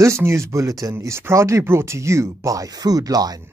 This news bulletin is proudly brought to you by Foodline.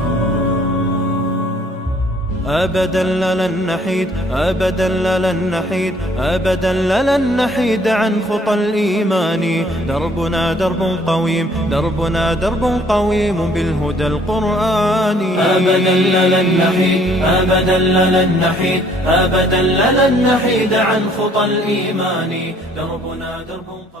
أبدا لن نحيد أبدا لن نحيد أبدا لن نحيد عن خطى الإيمان. دربنا درب قويم دربنا درب قويم بالهدى القرآني أبدا لن نحيد أبدا لن نحيد أبدا لن نحيد عن خطى الإيمان. دربنا درب قويم.